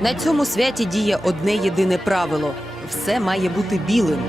На цьому святі діє одне єдине правило: все має бути білим.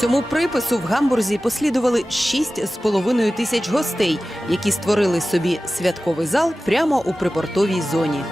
Цьому припису в Гамбурзі послідували 6,5 тисяч гостей, які створили собі святковий зал прямо у припортовій зоні.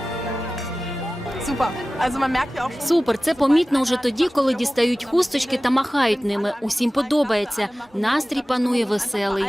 Супер, це помітно вже тоді, коли дістають хусточки та махають ними. Усім подобається. Настрій панує веселий.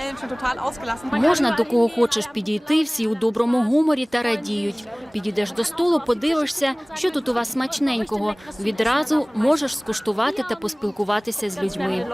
Можна до кого хочеш підійти, всі у доброму гуморі та радіють. Підійдеш до столу, подивишся, що тут у вас смачненького. Відразу можеш скуштувати та поспілкуватися з людьми.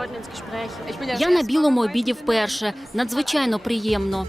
Я на білому обіді вперше. Надзвичайно приємно.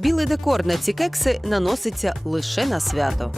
Білий декор на ці кекси наноситься лише на свято.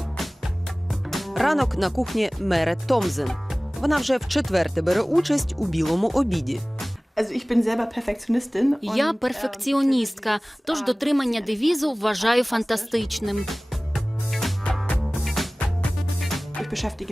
Ранок на кухні Мере Томзен. Вона вже вчетверте бере участь у білому обіді. Я перфекціоністка, тож дотримання девізу вважаю фантастичним.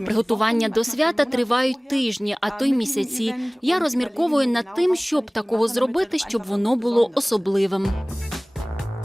Приготування до свята тривають тижні, а то й місяці. Я розмірковую над тим, щоб такого зробити, щоб воно було особливим.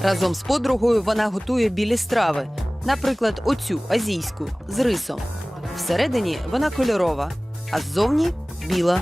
Разом з подругою вона готує білі страви, наприклад, оцю азійську з рисом. Всередині вона кольорова, а ззовні біла.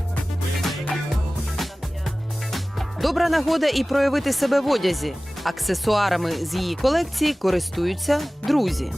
Добра нагода і проявити себе в одязі. Аксесуарами з її колекції користуються друзі.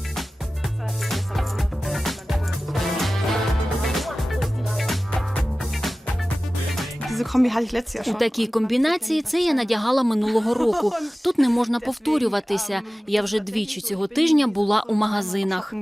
У такій комбінації це я надягала минулого року. Тут не можна повторюватися. Я вже двічі цього тижня була у магазинах.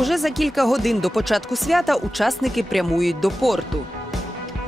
Уже за кілька годин до початку свята учасники прямують до порту.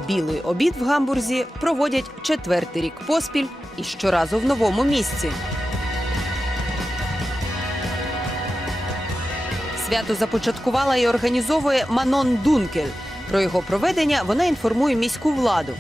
Білий обід в Гамбурзі проводять четвертий рік поспіль і щоразу в новому місці. Свято започаткувала і організовує Манон Дункель. Про його проведення вона інформує міську владу.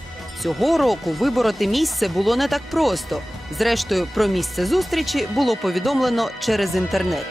Цього року вибороти місце було не так просто. Зрештою, про місце зустрічі було повідомлено через інтернет.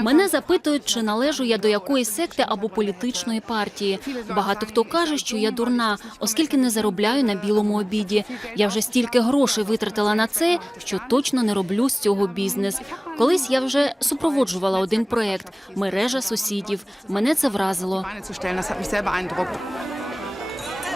Мене запитують, чи належу я до якоїсь секти або політичної партії. Багато хто каже, що я дурна, оскільки не заробляю на білому обіді. Я вже стільки грошей витратила на це, що точно не роблю з цього бізнес. Колись я вже супроводжувала один проект мережа сусідів. Мене це вразило.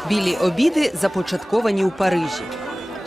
Білі обіди започатковані у Парижі.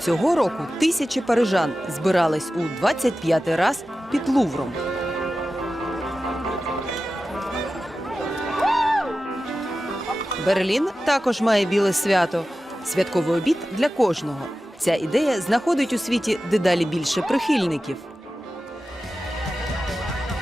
Цього року тисячі парижан збирались у 25-й раз під Лувром. Берлін також має біле свято. Святковий обід для кожного. Ця ідея знаходить у світі дедалі більше прихильників.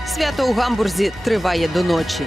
Свято у Гамбурзі триває до ночі.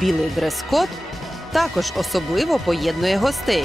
Білий дрес-код також особливо поєднує гостей.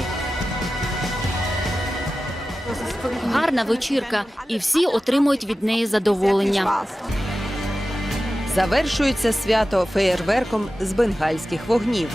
Гарна вечірка, і всі отримують від неї задоволення. Завершується свято феєрверком з бенгальських вогнів.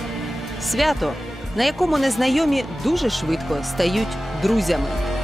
Свято, на якому незнайомі дуже швидко стають друзями.